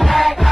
Hey, hey.